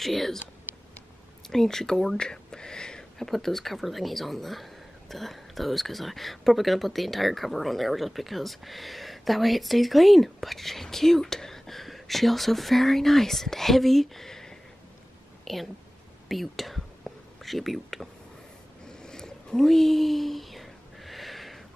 she is. Ain't she gorge? I put those cover thingies on the, the those because I'm probably going to put the entire cover on there just because that way it stays clean. But she cute. She also very nice and heavy and beaut. She beaut. Wee.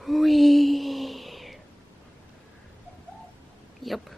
Wee. Yep.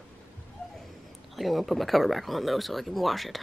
I think I'm gonna put my cover back on though so I can wash it.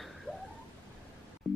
I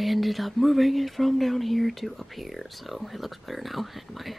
ended up moving it from down here to up here, so it looks better now, and my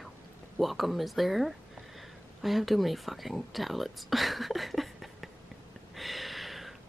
welcome is there. I have too many fucking tablets.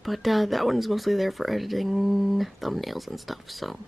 but uh, that one's mostly there for editing thumbnails and stuff, so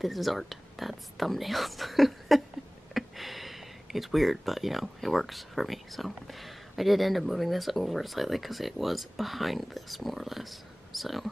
this is art. That's thumbnails. it's weird, but you know, it works for me, so. I did end up moving this over slightly because it was behind this, more or less, so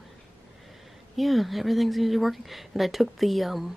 yeah, everything seems to be working. And I took the, um,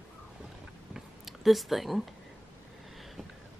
this thing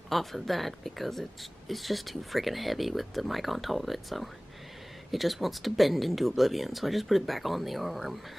off of that because it's, it's just too freaking heavy with the mic on top of it, so it just wants to bend into oblivion. So I just put it back on the arm.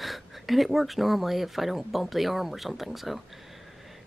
And it works normally if I don't bump the arm or something, so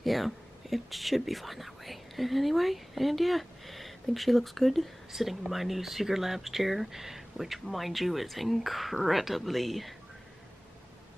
yeah, it should be fine that way. Anyway, and yeah, I think she looks good. Sitting in my new Secret Labs chair, which mind you is incredibly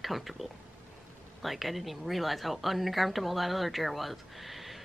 comfortable. Like, I didn't even realize how uncomfortable that other chair was.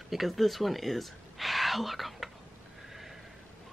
Because this one is hella comfortable.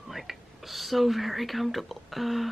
Like, so very comfortable. Uh,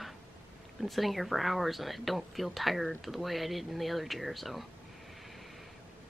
been sitting here for hours and I don't feel tired the way I did in the other chair, so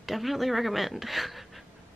definitely recommend.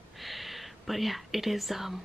but yeah, it is um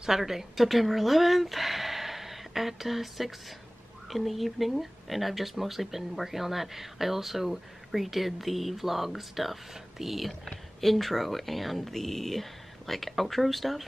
Saturday, September 11th at uh, 6 in the evening and I've just mostly been working on that. I also redid the vlog stuff, the intro and the like outro stuff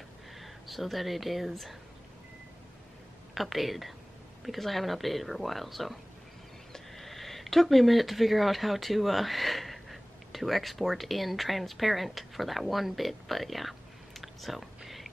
so that it is updated because I haven't updated for a while so it took me a minute to figure out how to uh, to export in transparent for that one bit but yeah so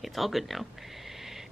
it's all good now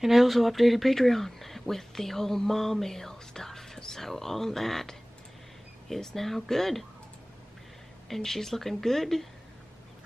and I also updated Patreon with the whole mom mail stuff. So all that is now good. And she's looking good.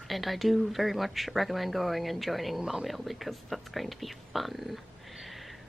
And I do very much recommend going and joining mom mail because that's going to be fun.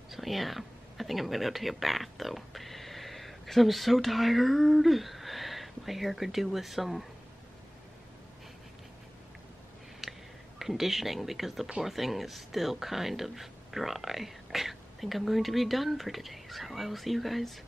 So yeah, I think I'm gonna go take a bath though. Because I'm so tired. My hair could do with some conditioning because the poor thing is still kind of dry. I think I'm going to be done for today, so I will see you guys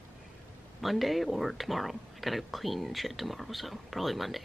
Monday or tomorrow. I gotta clean shit tomorrow, so probably Monday.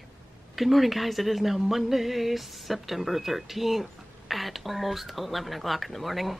Good morning, guys. It is now Monday, September 13th at almost 11 o'clock in the morning.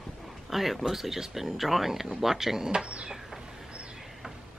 I have mostly just been drawing and watching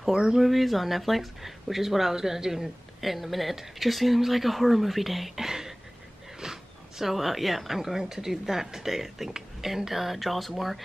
horror movies on Netflix, which is what I was gonna do in, in a minute. It just seems like a horror movie day. so uh, yeah, I'm going to do that today, I think and uh, draw some more.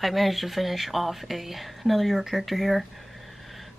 I managed to finish off a another Your character here.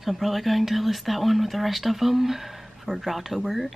So I'm probably going to list that one with the rest of them for Drawtober.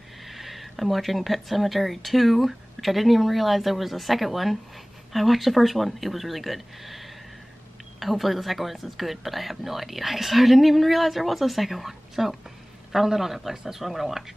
I'm watching Pet Sematary 2, which I didn't even realize there was a second one. I watched the first one. It was really good. Hopefully the second one is as good, but I have no idea because I didn't even realize there was a second one. So, found that on Netflix. That's what I'm going to watch.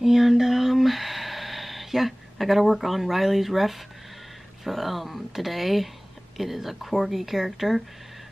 And, um, yeah, I got to work on Riley's ref for, um, today. It is a corgi character.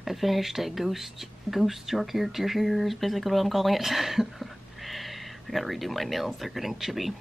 I finished a ghost, ghost your character here is basically what I'm calling it. I gotta redo my nails, they're getting chippy.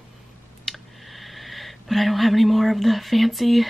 But I don't have any more of the fancy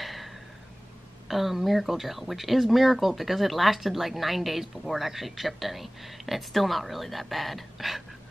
um, Miracle Gel, which is Miracle because it lasted like nine days before it actually chipped any. And it's still not really that bad.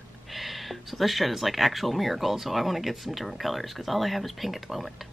so this shit is like actual Miracle, so I want to get some different colors because all I have is pink at the moment.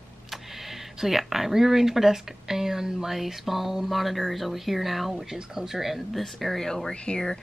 So yeah, I rearranged my desk and my small monitor is over here now, which is closer, and this area over here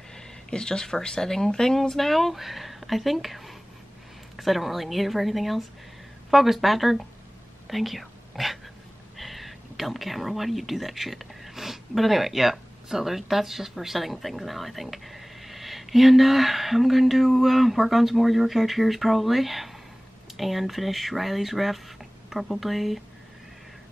is just for setting things now, I think, because I don't really need it for anything else. Focus, bastard. Thank you. Dumb camera, why do you do that shit? But anyway, yeah, so there's that's just for setting things now, I think. And uh, I'm going to uh, work on some more Your Characters probably. And finish Riley's ref probably.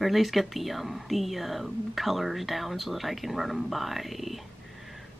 Or at least get the um, the uh, colors down so that I can run them by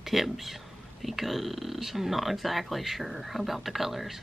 Tibbs. Because I'm not exactly sure about the colors.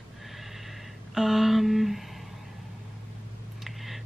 Um,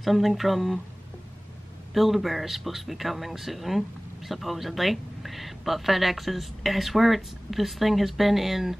something from Build-A-Bear is supposed to be coming soon, supposedly. But FedEx is, I swear it's, this thing has been in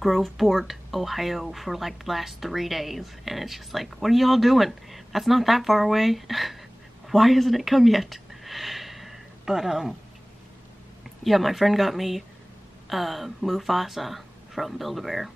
Groveport, Ohio for like the last three days. And it's just like, what are y'all doing? That's not that far away. Why hasn't it come yet? But, um, yeah, my friend got me, uh, Mufasa from Build-A-Bear.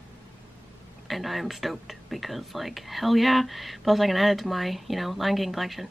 And I am stoked because, like, hell yeah. Plus, I can add it to my, you know, Lion King collection.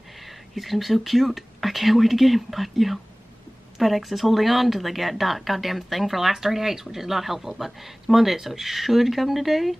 He's gonna be so cute. I can't wait to get him, but, you know, FedEx is holding on to the god goddamn thing for the last three days, which is not helpful, but it's Monday, so it should come today.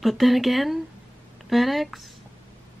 But then again, FedEx,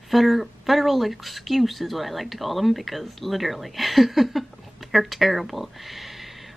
federal, federal excuse is what I like to call them, because literally, they're terrible.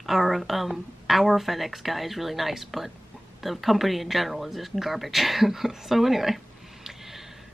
Our, um, our FedEx guy is really nice, but the company in general is just garbage. so anyway,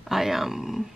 I, um,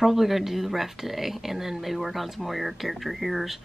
probably going to do the ref today, and then maybe work on some more your character heroes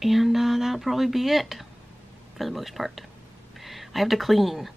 and uh, that'll probably be it for the most part. I have to clean.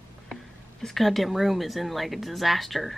This goddamn room is in like a disaster,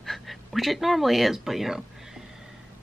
which it normally is, but you know,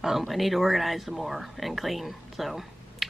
um, I need to organize some more and clean. So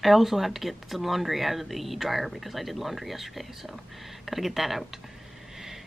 I also have to get some laundry out of the dryer because I did laundry yesterday, so gotta get that out.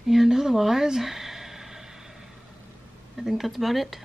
And otherwise, I think that's about it.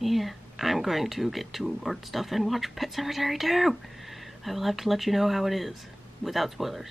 Yeah, I'm going to get to art stuff and watch Pet Sematary 2. I will have to let you know how it is without spoilers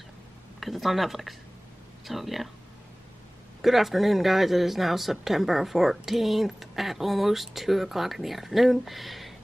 because it's on Netflix. So yeah. Good afternoon guys, it is now September 14th at almost 2 o'clock in the afternoon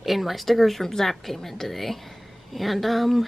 and my stickers from Zap came in today and um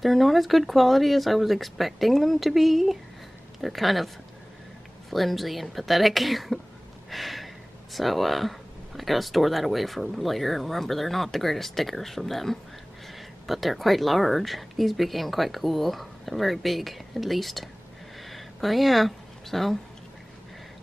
they're not as good quality as I was expecting them to be. They're kind of flimsy and pathetic. so uh I gotta store that away for later and remember they're not the greatest stickers from them but they're quite large. These became quite cool. They're very big, at least. But yeah, so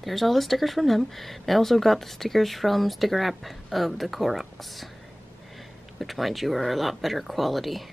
there's all the stickers from them. I also got the stickers from StickerApp of the Koroks, which mind you are a lot better quality.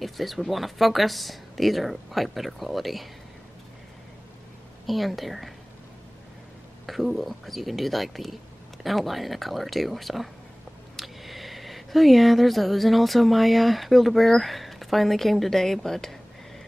If this would want to focus, these are quite better quality. And they're cool, because you can do like the outline in a color too, so so yeah, there's those. And also my uh, Build-A-Bear finally came today, but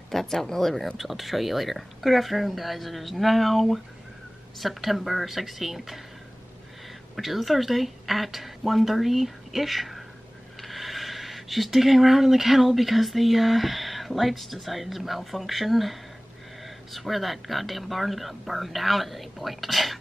that's out in the living room, so I'll show you later. Good afternoon, guys. It is now September 16th, which is a Thursday at 1.30-ish. She's digging around in the kennel because the uh, lights decided to malfunction. I swear that goddamn barn's gonna burn down at any point.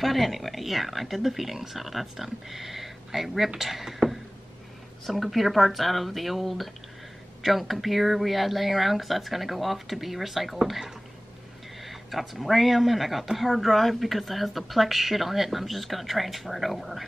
but anyway, yeah, I did the feeding, so that's done. I ripped some computer parts out of the old junk computer we had laying around because that's going to go off to be recycled. Got some RAM and I got the hard drive because it has the Plex shit on it and I'm just going to transfer it over.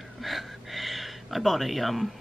I bought a um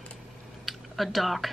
a dock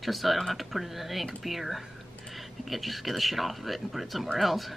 just so I don't have to put it in any computer. I can just get the shit off of it and put it somewhere else.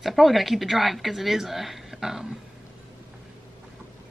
So I'm probably going to keep the drive because it is a um,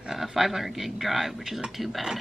uh, 500 gig drive, which isn't too bad.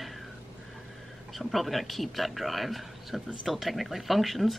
So I'm probably going to keep that drive since it still technically functions.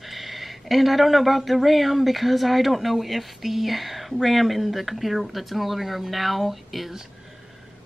And I don't know about the RAM because I don't know if the RAM in the computer that's in the living room now is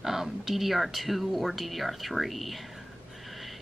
um, DDR2 or DDR3.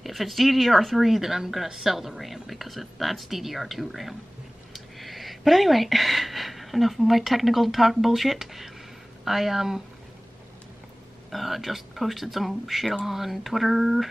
If it's DDR3, then I'm going to sell the RAM because it, that's DDR2 RAM. But anyway, enough of my technical talk bullshit. I um uh, just posted some shit on Twitter,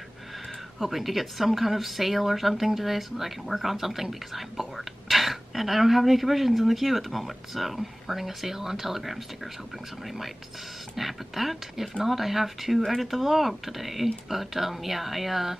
hoping to get some kind of sale or something today so that I can work on something because I'm bored. and I don't have any commissions in the queue at the moment, so running a sale on Telegram stickers, hoping somebody might snap at that. If not, I have to edit the vlog today. But um, yeah, I uh,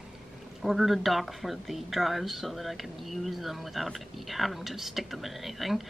ordered a dock for the drives so that I can use them without having to stick them in anything.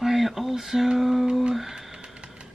I also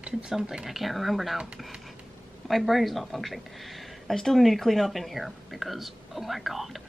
did something, I can't remember now. My brain is not functioning. I still need to clean up in here because, oh my god.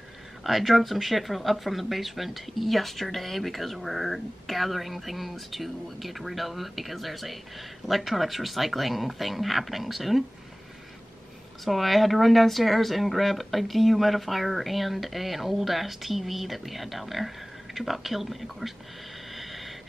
I drug some shit from up from the basement yesterday because we're gathering things to get rid of because there's a electronics recycling thing happening soon. So I had to run downstairs and grab a dehumidifier and an old ass TV that we had down there, which about killed me, of course,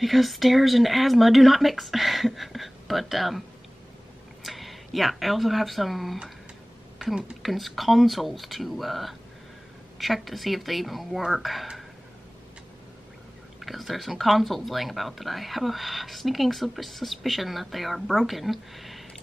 because stairs and asthma do not mix. but um, yeah, I also have some con consoles to uh, check to see if they even work. Because there's some consoles laying about that I have a sneaking suspicion that they are broken.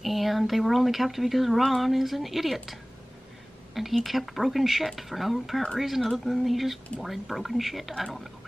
And they were only kept because Ron is an idiot. And he kept broken shit for no apparent reason other than he just wanted broken shit. I don't know.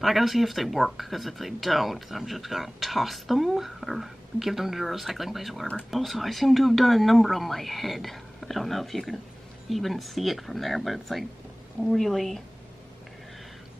But I gotta see if they work, because if they don't, I'm just gonna toss them or give them to a recycling place or whatever. Also, I seem to have done a number on my head. I don't know if you can even see it from there, but it's like really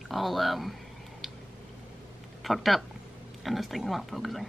all um, fucked up and this thing's not focusing.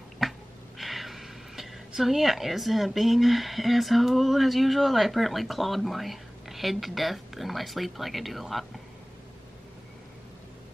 So yeah, is uh, being an asshole as usual. I apparently clawed my head to death in my sleep like I do a lot.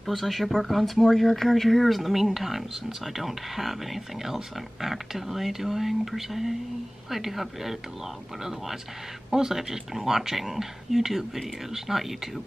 Suppose I should work on some more your character heroes in the meantime since I don't have anything else I'm actively doing per se. I do have to edit the vlog, but otherwise, mostly I've just been watching YouTube videos, not YouTube,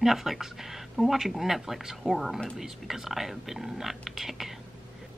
Netflix. I've been watching Netflix horror movies because I have been that kick.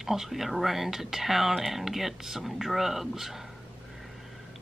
Also, we gotta run into town and get some drugs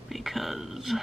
because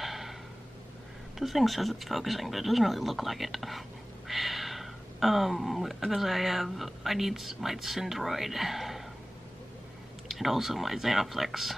the thing says it's focusing, but it doesn't really look like it. um, because I have, I need my Synthroid and also my Zanaflex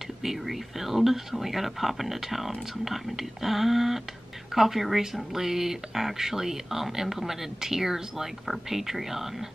to be refilled, so we gotta pop into town sometime and do that. Ko-fi recently actually um, implemented tiers like for Patreon,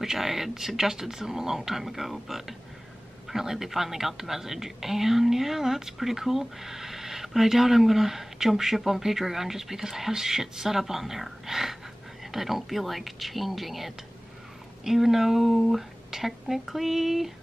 which I had suggested to them a long time ago, but apparently they finally got the message. And yeah, that's pretty cool. But I doubt I'm gonna jump ship on Patreon just because I have shit set up on there. and I don't feel like changing it. Even though technically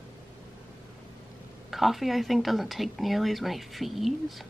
Ko-fi I think doesn't take nearly as many fees.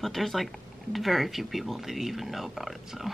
But there's like very few people that even know about it, so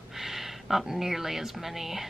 not nearly as many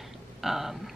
um,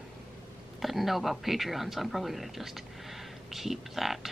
that know about Patreon, so I'm probably gonna just keep that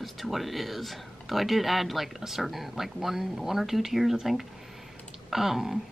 as to what it is. Though I did add like a certain, like one, one or two tiers, I think. Um,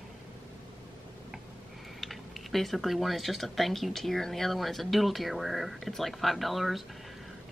basically one is just a thank you tier and the other one is a doodle tier where it's like $5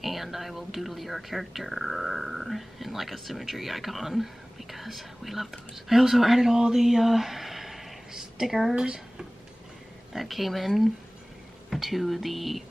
and I will doodle your character in like a symmetry icon because we love those. I also added all the uh, stickers that came in to the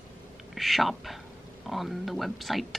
shop on the website.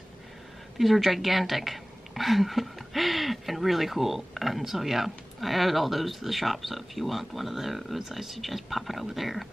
These are gigantic and really cool. And so yeah, I added all those to the shop. So if you want one of those, I suggest popping over there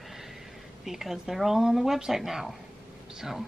because they're all on the website now. So,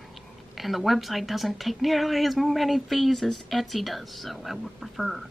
and the website doesn't take nearly as many fees as Etsy does. So I would prefer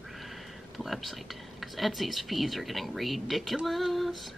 the website because Etsy's fees are getting ridiculous.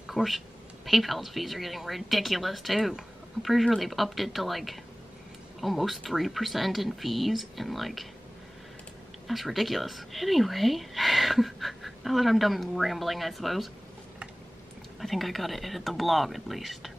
Of course, PayPal's fees are getting ridiculous too. I'm pretty sure they've upped it to like almost 3% in fees and like that's ridiculous. Anyway, now that I'm done rambling, I suppose, I think I gotta edit the vlog at least.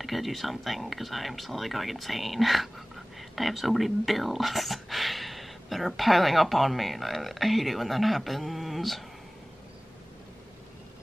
I gotta do something because I am slowly going insane. I have so many bills that are piling up on me and I, I hate it when that happens.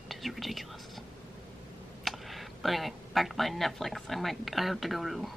It is ridiculous. But anyway, back to my Netflix. I might, I have to go to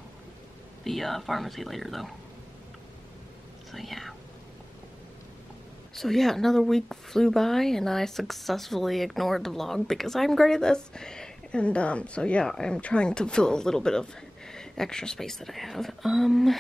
the uh, pharmacy later though. So yeah. So yeah, another week flew by and I successfully ignored the vlog because I'm great at this. And um, so yeah, I'm trying to fill a little bit of extra space that I have. Um,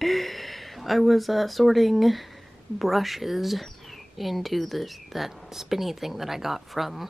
I was uh, sorting brushes into this that spinny thing that I got from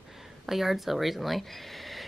a yard sale recently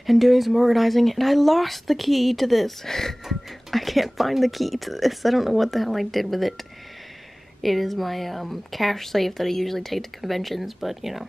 and doing some organizing and I lost the key to this. I can't find the key to this. I don't know what the hell I did with it. It is my um, cash safe that I usually take to conventions, but you know,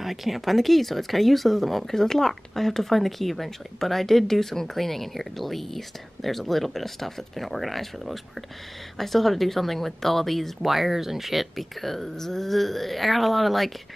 I can't find the key, so it's kind of useless at the moment because it's locked. I have to find the key eventually, but I did do some cleaning in here at least. There's a little bit of stuff that's been organized for the most part. I still have to do something with all these wires and shit because I got a lot of like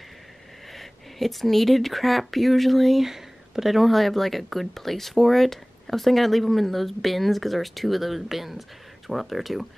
it's needed crap usually, but I don't really have like a good place for it. I was thinking I'd leave them in those bins because there's two of those bins. There's one up there too.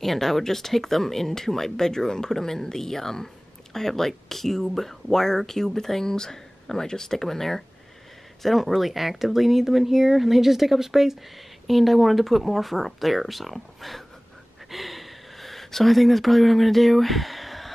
And I would just take them into my bedroom and put them in the, um, I have like cube, wire cube things. I might just stick them in there. Because I don't really actively need them in here and they just take up space. And I wanted to put more for up there, so. so I think that's probably what I'm going to do.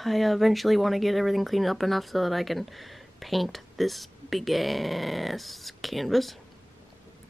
I eventually want to get everything cleaned up enough so that I can paint this big ass canvas.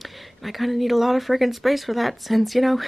And I kind of need a lot of freaking space for that since, you know,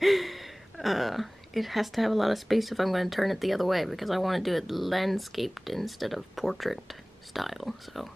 uh, it has to have a lot of space if I'm going to turn it the other way because I want to do it landscaped instead of portrait style. So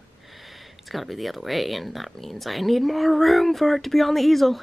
it's got to be the other way and that means I need more room for it to be on the easel.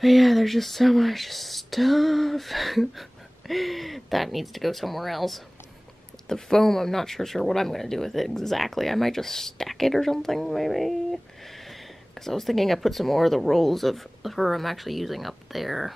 But yeah, there's just so much stuff. that needs to go somewhere else. The foam, I'm not sure, sure what I'm going to do with it exactly. I might just stack it or something, maybe. Because I was thinking I put some more of the rolls of her I'm actually using up there.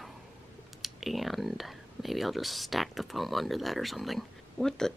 And maybe I'll just stack the foam under that or something. What the?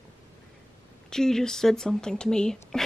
G just said something to me.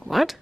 what?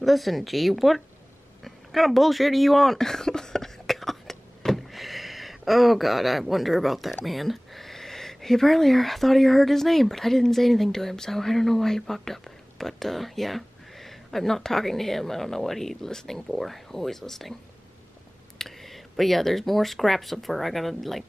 Listen, G, what kind of bullshit are you on? Oh god, I wonder about that man. He apparently thought he heard his name, but I didn't say anything to him, so I don't know why he popped up. But, uh, yeah. I'm not talking to him. I don't know what he's listening for. Always listening. But yeah, there's more scraps of fur. I gotta, like,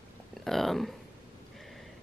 um,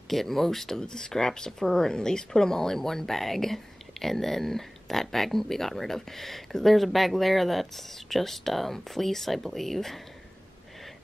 get most of the scraps of fur and at least put them all in one bag. And then that bag can be gotten rid of. Because there's a bag there that's just, um, fleece, I believe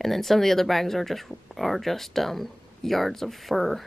and then some of the other bags are just are just um, yards of fur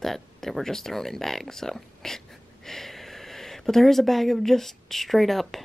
that they were just thrown in bags. So, but there is a bag of just straight up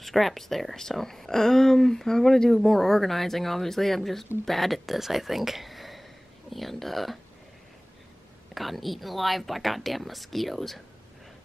scraps there. So, um, I want to do more organizing. Obviously, I'm just bad at this. I think, and uh, gotten eaten alive by goddamn mosquitoes.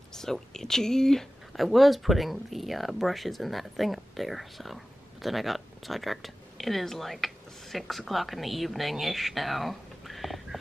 So itchy. I was putting the uh, brushes in that thing up there, so, but then I got sidetracked. It is like 6 o'clock in the evening-ish now,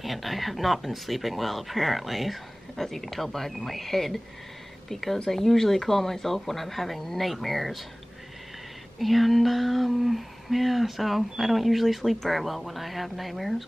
and I have not been sleeping well, apparently, as you can tell by my head, because I usually call myself when I'm having nightmares. And, um, yeah, so I don't usually sleep very well when I have nightmares,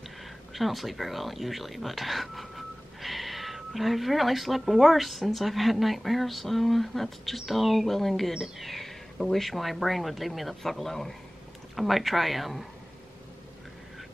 which I don't sleep very well usually, but... but I've apparently slept worse since I've had nightmares, so that's just all well and good. I wish my brain would leave me the fuck alone. I might try um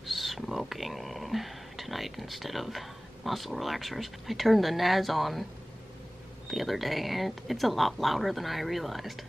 smoking tonight instead of muscle relaxers. I turned the NAS on the other day and it's a lot louder than I realized.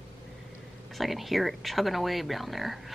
Because I can hear it chugging away down there.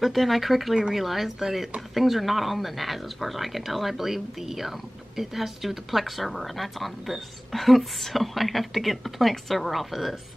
But then I quickly realized that it, things are not on the NAS as far as I can tell. I believe the um, it has to do with the Plex server and that's on this. so I have to get the Plex server off of this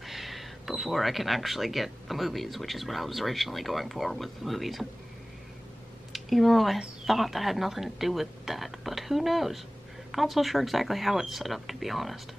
before I can actually get the movies, which is what I was originally going for with the movies. Even though I thought that had nothing to do with that, but who knows? I'm not so sure exactly how it's set up, to be honest.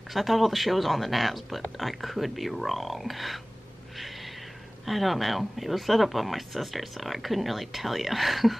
Because I thought all the shows on the NAS, but I could be wrong. I don't know. It was set up on my sister, so I couldn't really tell you.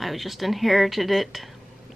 I just inherited it.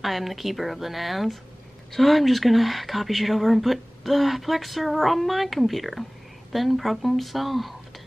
I am the keeper of the NAS. So I'm just gonna copy shit over and put the Plex server on my computer. Then problem solved.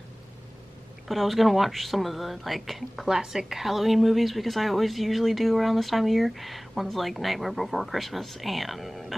But I was gonna watch some of the like classic Halloween movies because I always usually do around this time of year. Ones like Nightmare Before Christmas and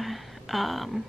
um,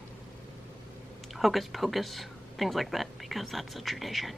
Hocus Pocus, things like that because that's a tradition.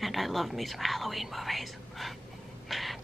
And I love me some Halloween movies.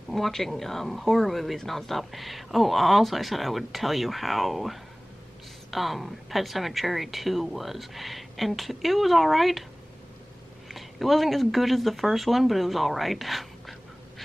I'm watching um, horror movies nonstop. Oh, also I said I would tell you how um, Pet Sematary 2 was. And it was alright. It wasn't as good as the first one, but it was alright.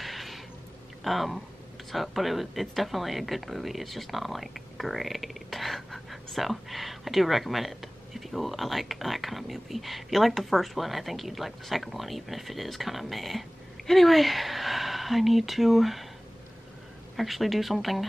um, so, but it was, it's definitely a good movie. It's just not, like, great. so, I do recommend it if you like that kind of movie. If you like the first one, I think you'd like the second one, even if it is kind of meh. Anyway, I need to actually do something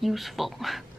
useful.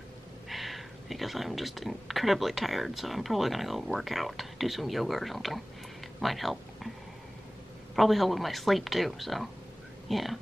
because I'm just incredibly tired, so I'm probably gonna go work out, do some yoga or something. Might help. Probably help with my sleep too, so yeah.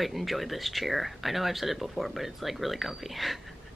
Quite enjoy this chair. I know I've said it before, but it's like really comfy.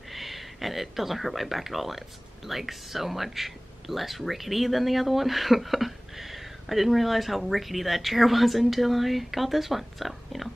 and it doesn't hurt my back at all. It's like so much less rickety than the other one. I didn't realize how rickety that chair was until I got this one. So, you know,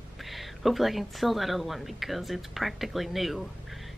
hopefully I can sell that other one because it's practically new.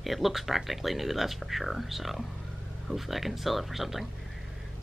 It looks practically new, that's for sure. So hopefully I can sell it for something.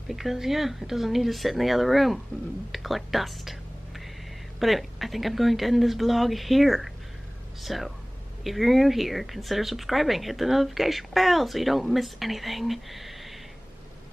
Because yeah, it doesn't need to sit in the other room to collect dust. But anyway, I think I'm going to end this vlog here. So if you're new here, consider subscribing. Hit the notification bell so you don't miss anything.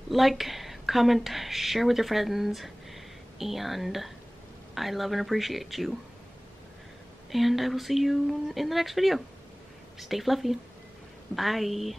Like, comment, share with your friends. And I love and appreciate you. And I will see you in the next video. Stay fluffy. Bye.